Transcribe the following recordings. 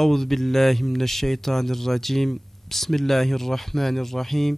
أعوذ بالله من الشيطان الرجيم. بسم الله الرحمن الرحيم.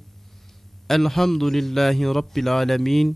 الحمد لله رب العالمين.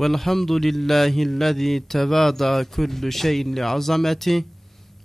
والحمد لله الذي تواضع كل شيء لعظمته.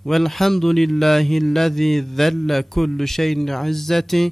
والحمد لله الذي ذل كل شيء لعزته.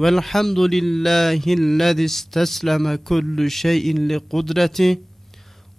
والحمد لله الذي استسلم كل شيء لقدرته.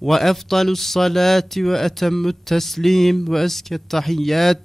وأفضل الصلاة وأتم التسليم وأزكى التحيات.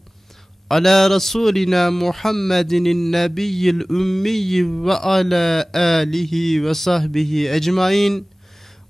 على رسولنا محمد النبي الأمي وعلى آله وصحبه أجمعين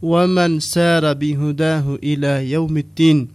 ومن سار بهداه إلى يوم الدين.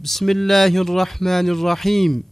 بسم الله الرحمن الرحيم.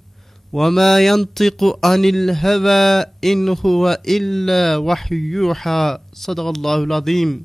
وما ينطق عن الهوى إن هو إلا وحي يوحى. صدق الله العظيم.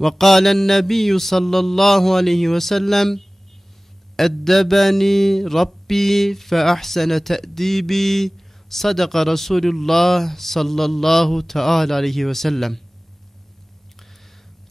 وقال النبي صلى الله عليه وسلم Eddebeni Rabbi fe ahsene te'dibi sadaka Resulullah sallallahu teala aleyhi ve sellem.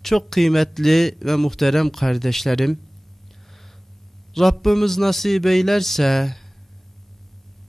Çok kıymetli ve muhterem kardeşlerim, Rabbimiz nasip eylerse,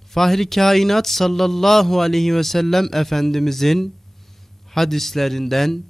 Fahri Kainat sallallahu aleyhi ve sellem Efendimizin hadislerinden,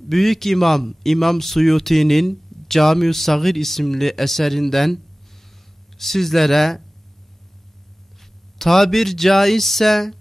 Büyük İmam İmam Suyuti'nin Camiü Sagir isimli eserinden sizlere tabir caizse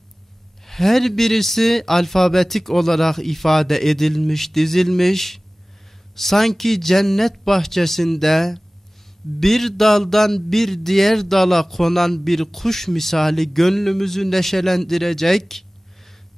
her birisi alfabetik olarak ifade edilmiş, dizilmiş. Sanki cennet bahçesinde bir daldan bir diğer dala konan bir kuş misali gönlümüzü neşelendirecek.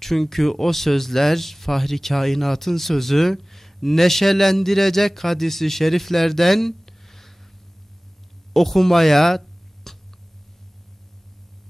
Çünkü o sözler Fahri Kainat'ın sözü neşelendirecek hadisi şeriflerden okumaya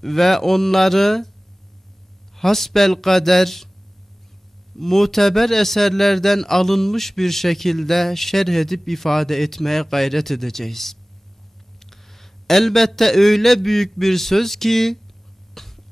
ve onları hasbel kader muteber eserlerden alınmış bir şekilde şerh edip ifade etmeye gayret edeceğiz. Elbette öyle büyük bir söz ki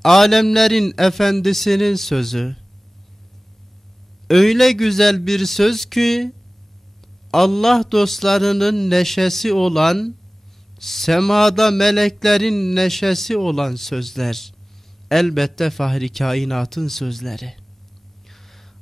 alemlerin efendisinin sözü. Öyle güzel bir söz ki Allah dostlarının neşesi olan semada meleklerin neşesi olan sözler. Elbette Fahri Kainat'ın sözleri.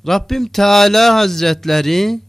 Rabbim Teala Hazretleri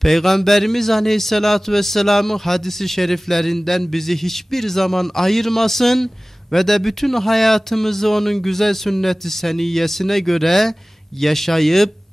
Peygamberimiz Aleyhisselatü Vesselam'ın hadisi şeriflerinden bizi hiçbir zaman ayırmasın ve de bütün hayatımızı onun güzel sünneti seniyyesine göre yaşayıp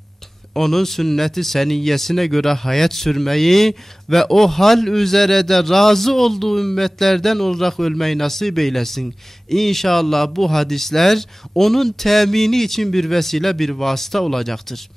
onun sünneti seniyyesine göre hayat sürmeyi ve o hal üzere de razı olduğu ümmetlerden olarak ölmeyi nasip eylesin. İnşallah bu hadisler onun temini için bir vesile bir vasıta olacaktır.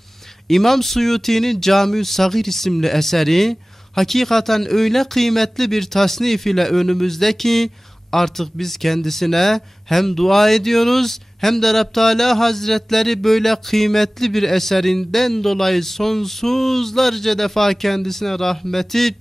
İmam Suyuti'nin Cami-ü Sagir isimli eseri hakikaten öyle kıymetli bir tasnif ile önümüzdeki artık biz kendisine hem dua ediyoruz hem de Rab Hazretleri böyle kıymetli bir eserinden dolayı sonsuzlarca defa kendisine rahmeti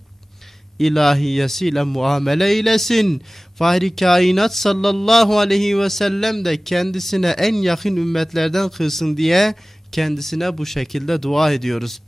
ilahiyesiyle muamele eylesin. Fahri kainat sallallahu aleyhi ve sellem de kendisine en yakın ümmetlerden kılsın diye kendisine bu şekilde dua ediyoruz.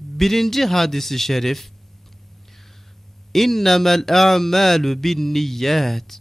Birinci hadisi şerif Bin niyyat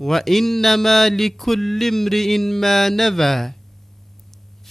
ve innema likulli imri'in ma neva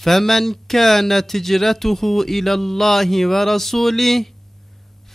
فمن كانت هجرته إلى الله ورسوله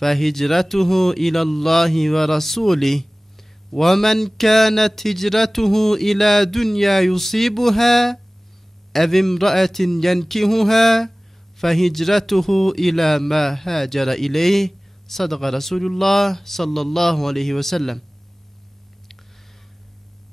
فهجرته إلى الله ورسوله. ومن كانت هجرته إلى دنيا يصيبها أو امرأة ينكهها فهجرته إلى ما هاجر إليه. Sadaka Resulullah sallallahu aleyhi ve sellem.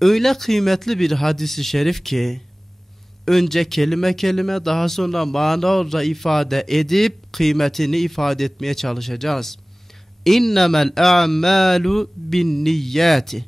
Öyle kıymetli bir hadisi şerif ki önce kelime kelime daha sonra mana ifade edip kıymetini ifade etmeye çalışacağız. İnnemel a'malu bin niyyati.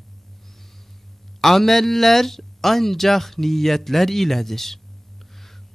Ameller ancak niyetler iledir.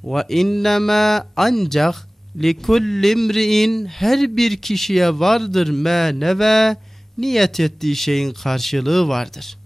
Ve inneme ancak likulli imri'in her bir kişiye vardır me neve niyet ettiği şeyin karşılığı vardır.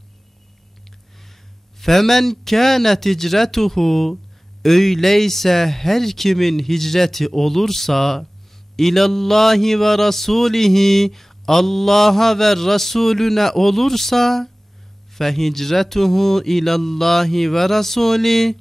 Femen kânet hicretuhu öyleyse her kimin hicreti olursa ilallahi ve rasulihi Allah'a ve Resulüne olursa fehicretuhu ilallahi ve rasuli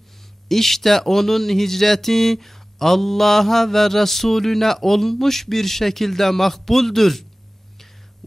işte onun hicreti Allah'a ve Resulüne olmuş bir şekilde makbuldür.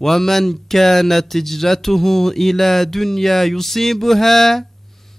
وَمَنْ كَانَتْ هِجْرَتُهُ اِلَى دُنْيَا يُصِيبُهَا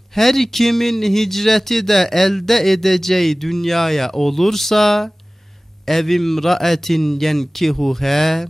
Her kimin hicreti de elde edeceği dünyaya olursa evim raetin yenkihuhe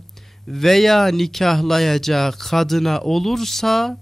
veya nikahlayacağı kadına olursa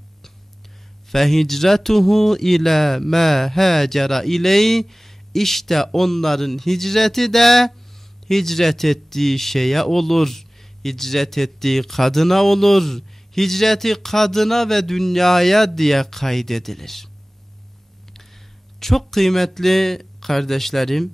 fehicretuhu ile ma hacera iley işte onların hicreti de hicret ettiği şeye olur. Hicret ettiği kadına olur. Hicreti kadına ve dünyaya diye kaydedilir. Çok kıymetli kardeşlerim,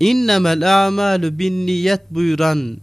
İnnemel a'malu bin niyet buyuran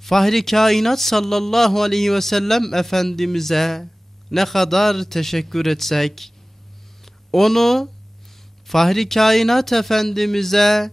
Fahri kainat sallallahu aleyhi ve sellem Efendimiz'e ne kadar teşekkür etsek, onu Fahri kainat Efendimiz'e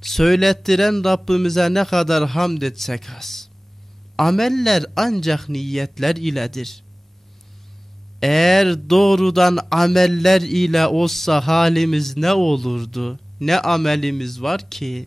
söylettiren Rabbimize ne kadar hamd etsek az. Ameller ancak niyetler iledir. Eğer doğrudan ameller ile olsa halimiz ne olurdu? Ne amelimiz var ki?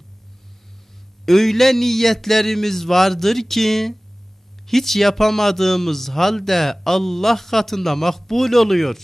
Öyle niyetlerimiz vardır ki hiç yapamadığımız halde Allah katında makbul oluyor.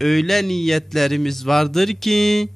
Öyle niyetlerimiz vardır ki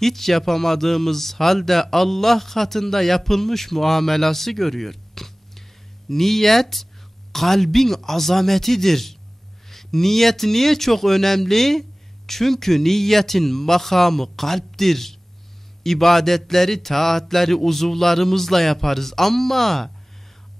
hiç yapamadığımız halde Allah katında yapılmış muamelası görüyor. Niyet kalbin azametidir. Niyet niye çok önemli? Çünkü niyetin makamı kalptir. İbadetleri, taatleri uzuvlarımızla yaparız ama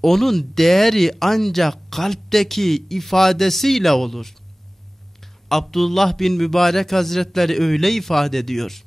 onun değeri ancak kalpteki ifadesiyle olur. Abdullah bin Mübarek Hazretleri öyle ifade ediyor.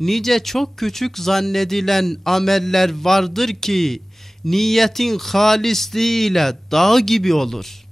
Nice çok küçük zannedilen ameller vardır ki niyetin halisliğiyle dağ gibi olur.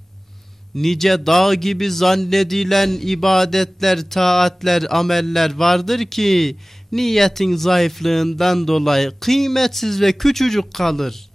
Nice dağ gibi zannedilen ibadetler, taatler, ameller vardır ki niyetin zayıflığından dolayı kıymetsiz ve küçücük kalır.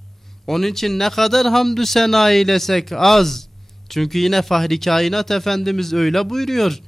Onun için ne kadar hamdü sena eylesek az. Çünkü yine Fahri Kainat Efendimiz öyle buyuruyor.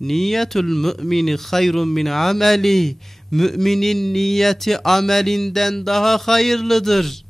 Niyetul mümini hayrun min ameli. Müminin niyeti amelinden daha hayırlıdır.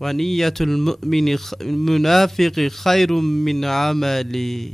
Ve niyetul mümini münafiki hayrun min ameli.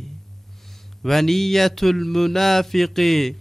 Ve niyetul münafiki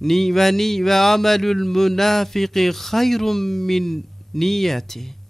ni ve ni ve amelul münafiki hayrun min niyeti.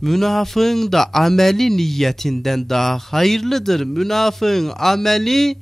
Münafığın da ameli niyetinden daha hayırlıdır. Münafığın ameli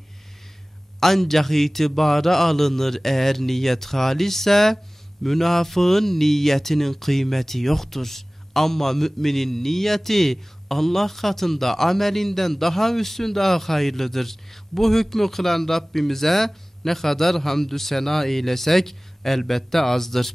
ancak itibara alınır eğer niyet halisse münafığın niyetinin kıymeti yoktur. Ama müminin niyeti Allah katında amelinden daha üstün daha hayırlıdır. Bu hükmü kılan Rabbimize ne kadar hamdü sena eylesek elbette azdır.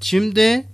Şimdi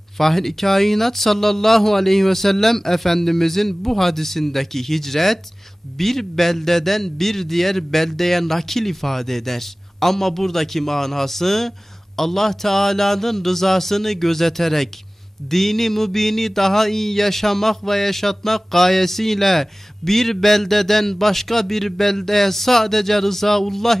Fahri kainat sallallahu aleyhi ve sellem Efendimizin bu hadisindeki hicret bir beldeden bir diğer beldeye nakil ifade eder. Ama buradaki manası Allah Teala'nın rızasını gözeterek dini mübini daha iyi yaşamak ve yaşatmak gayesiyle bir beldeden başka bir beldeye sadece rızaullah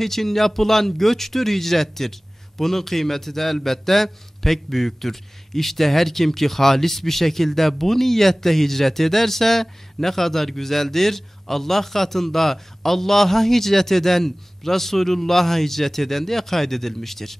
için yapılan göçtür hicrettir. Bunun kıymeti de elbette pek büyüktür. İşte her kim ki halis bir şekilde bu niyette hicret ederse ne kadar güzeldir. Allah katında Allah'a hicret eden, Resulullah'a hicret eden diye kaydedilmiştir.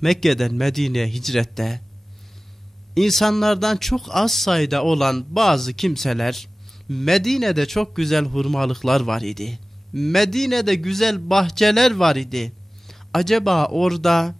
Mekke'den Medine'ye hicrette insanlardan çok az sayıda olan bazı kimseler Medine'de çok güzel hurmalıklar var idi. Medine'de güzel bahçeler var idi. Acaba orada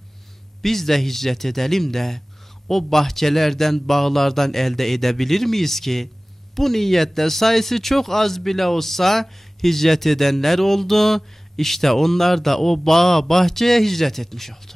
biz de hicret edelim de o bahçelerden bağlardan elde edebilir miyiz ki? Bu niyette sayısı çok az bile olsa hicret edenler oldu. İşte onlar da o bağa bahçeye hicret etmiş oldu.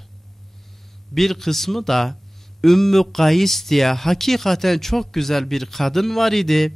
Bir kısmı da Ümmü Kays diye hakikaten çok güzel bir kadın var idi.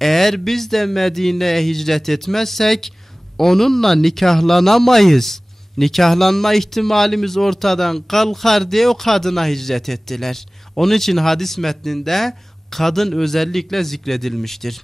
Eğer biz de Medine'ye hicret etmezsek onunla nikahlanamayız nikahlanma ihtimalimiz ortadan kalkar diye o kadına hicret ettiler. Onun için hadis metninde kadın özellikle zikredilmiştir.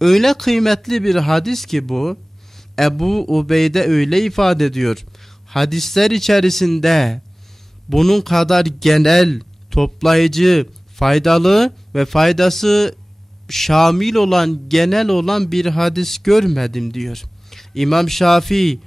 Öyle kıymetli bir hadis ki bu. Ebu Ubeyde öyle ifade ediyor. Hadisler içerisinde bunun kadar genel, toplayıcı, faydalı ve faydası şamil olan, genel olan bir hadis görmedim diyor. İmam Şafii,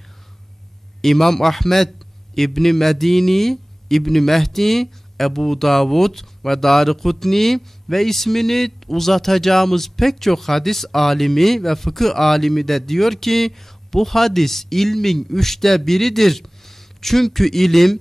İmam Ahmet, İbni Medini, İbni Mehdi, Ebu Davud ve Darikutni ve ismini uzatacağımız pek çok hadis alimi ve fıkıh alimi de diyor ki bu hadis ilmin üçte biridir. Çünkü ilim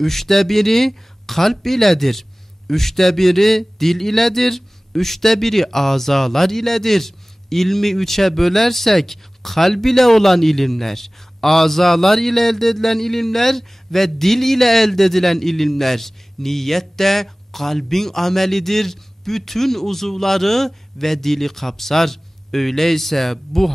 üçte biri kalp iledir. Üçte biri dil iledir. Üçte biri azalar iledir. İlmi üçe bölersek kalb ile olan ilimler, azalar ile elde edilen ilimler ve dil ile elde edilen ilimler. Niyet de kalbin amelidir. Bütün uzuvları ve dili kapsar. Öyleyse bu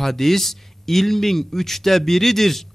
hadis ilmin üçte biridir.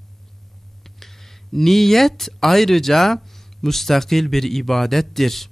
Niyet ayrıca müstakil bir ibadettir.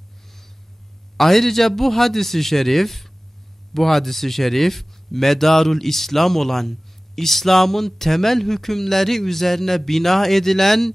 Ayrıca bu hadisi şerif, bu hadisi şerif medarul İslam olan İslam'ın temel hükümleri üzerine bina edilen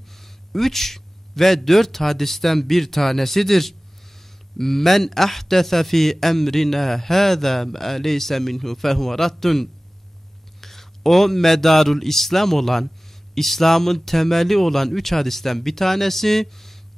üç ve dört hadisten bir tanesidir. Men ahdese fi emrina hâzâ ma leyse minhu fehuve raddun. O medarul İslam olan, İslam'ın temeli olan üç hadisten bir tanesi,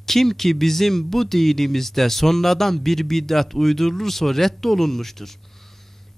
kim ki bizim bu dinimizde sonradan bir bidat uydurulursa reddolunmuştur.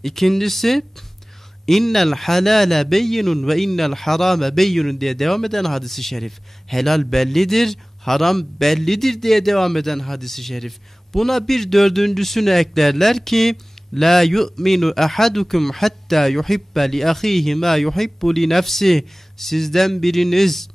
İkincisi, İnnel halale beyinun ve innel harame beyinun diye devam eden hadisi şerif. Helal bellidir, haram bellidir diye devam eden hadisi şerif. Buna bir dördüncüsünü eklerler ki La yu'minu ahadukum hatta yuhibbe li ahihi ma yuhibbu li nefsi. Sizden biriniz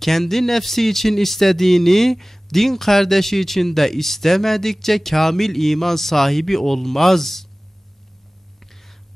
kendi nefsi için istediğini din kardeşi için de istemedikçe kamil iman sahibi olmaz.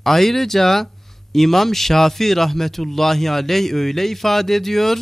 Ayrıca İmam Şafii rahmetullahi aleyh öyle ifade ediyor.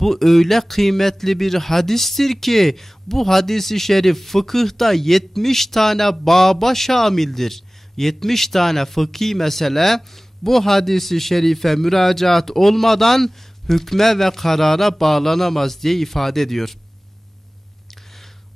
Bu öyle kıymetli bir hadistir ki bu hadisi şerif fıkıhta 70 tane baba şamildir. 70 tane fıkhi mesele bu hadisi şerife müracaat olmadan hükme ve karara bağlanamaz diye ifade ediyor.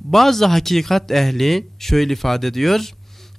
Bazı hakikat ehli şöyle ifade ediyor.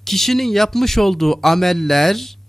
Kişinin yapmış olduğu ameller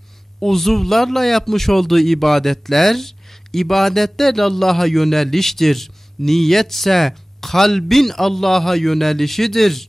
uzuvlarla yapmış olduğu ibadetler, ibadetler Allah'a yöneliştir. Niyetse kalbin Allah'a yönelişidir.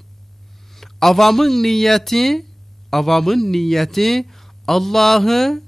Avamın niyeti, avamın niyeti Allah'ı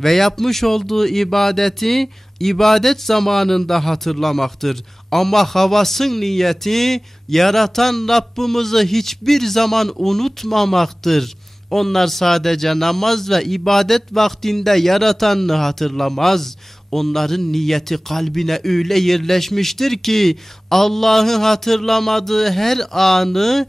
ve yapmış olduğu ibadeti ibadet zamanında hatırlamaktır. Ama havasın niyeti yaratan Rabbimizi hiçbir zaman unutmamaktır. Onlar sadece namaz ve ibadet vaktinde yaratanını hatırlamaz. Onların niyeti kalbine öyle yerleşmiştir ki Allah'ı hatırlamadığı her anı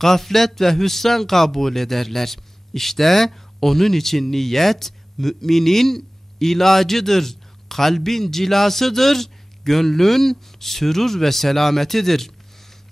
gaflet ve hüsran kabul ederler. İşte onun için niyet müminin ilacıdır, kalbin cilasıdır, gönlün sürur ve selametidir.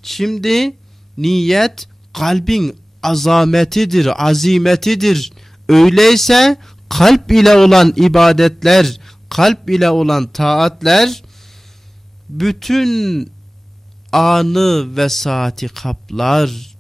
Şimdi niyet kalbin azametidir, azimetidir. Öyleyse kalp ile olan ibadetler, kalp ile olan taatler bütün anı ve saati kaplar.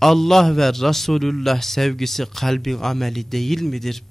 Allah ve Resulullah sevgisi kalbin ameli değil midir?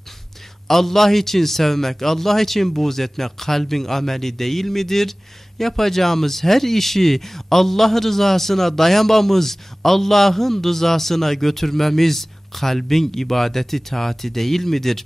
Allah için sevmek, Allah için buğz etmek kalbin ameli değil midir? Yapacağımız her işi Allah rızasına dayamamız, Allah'ın rızasına götürmemiz kalbin ibadeti taati değil midir?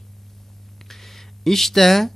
İşte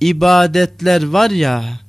ibadetler var ya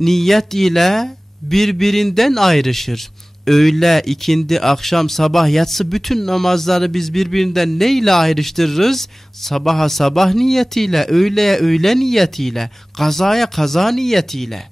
niyet ile birbirinden ayrışır öğle, ikindi, akşam, sabah, yatsı bütün namazları biz birbirinden ne ile ayrıştırırız? Sabaha sabah niyetiyle, öğleye öğle niyetiyle, kazaya kaza niyetiyle.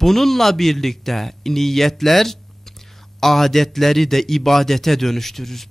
Bununla birlikte niyetler adetleri de ibadete dönüştürür.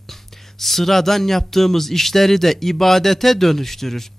Sıradan yaptığımız işleri de ibadete dönüştürür.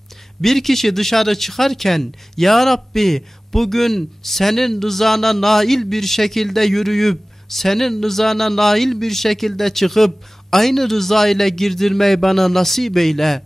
Bir kişi dışarı çıkarken Ya Rabbi bugün senin rızana nail bir şekilde yürüyüp senin rızana nail bir şekilde çıkıp aynı rıza ile girdirmeyi bana nasip eyle.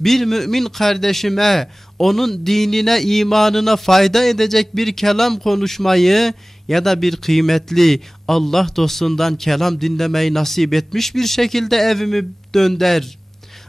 bir mümin kardeşime onun dinine imanına fayda edecek bir kelam konuşmayı ya da bir kıymetli Allah dostundan kelam dinlemeyi nasip etmiş bir şekilde evimi dönder.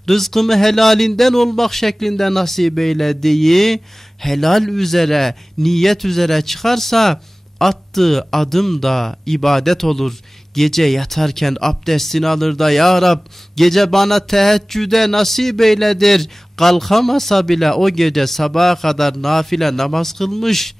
Rızkımı helalinden olmak şeklinde nasip eylediği helal üzere niyet üzere çıkarsa attığı adım da ibadet olur. Gece yatarken abdestini alır da ya Rab gece bana teheccüde nasip eyledir. Kalkamasa bile o gece sabaha kadar nafile namaz kılmış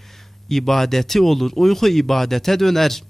ibadeti olur. Uyku ibadete döner.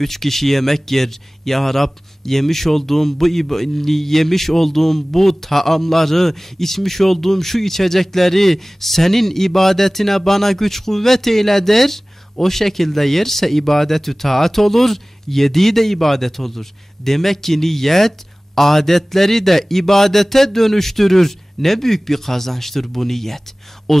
Üç kişi yemek yer. Ya Rab yemiş olduğum bu yemiş olduğum bu taamları, içmiş olduğum şu içecekleri senin ibadetine bana güç kuvvet eyledir. O şekilde yerse ibadetü taat olur, yediği de ibadet olur. Demek ki niyet adetleri de ibadete dönüştürür. Ne büyük bir kazançtır bu niyet. O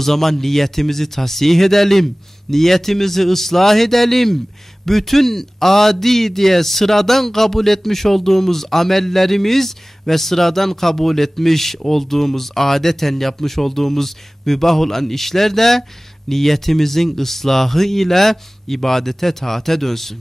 zaman niyetimizi tasih edelim. Niyetimizi ıslah edelim. Bütün adi diye sıradan kabul etmiş olduğumuz amellerimiz ve sıradan kabul etmiş olduğumuz adeten yapmış olduğumuz mübah olan işler de niyetimizin ıslahı ile ibadete taate dönsün.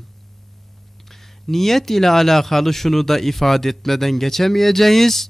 Niyet ile alakalı şunu da ifade etmeden geçemeyeceğiz.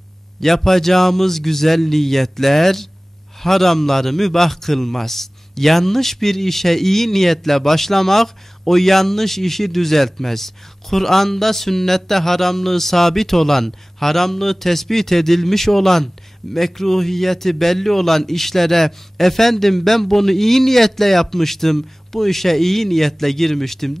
Yapacağımız güzel niyetler haramları mübah kılmaz. Yanlış bir işe iyi niyetle başlamak o yanlış işi düzeltmez. Kur'an'da sünnette haramlığı sabit olan, haramlığı tespit edilmiş olan, mekruhiyeti belli olan işlere efendim ben bunu iyi niyetle yapmıştım, bu işe iyi niyetle girmiştim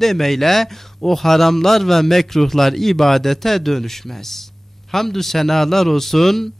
demeyle o haramlar ve mekruhlar ibadete dönüşmez. Hamdü senalar olsun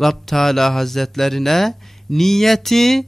Rab Teala Hazretlerine niyeti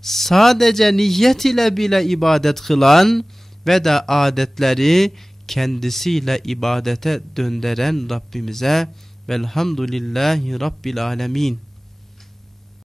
sadece niyet ile bile ibadet kılan ve de adetleri kendisiyle ibadete döndüren Rabbimize velhamdülillahi Rabbil Alemin.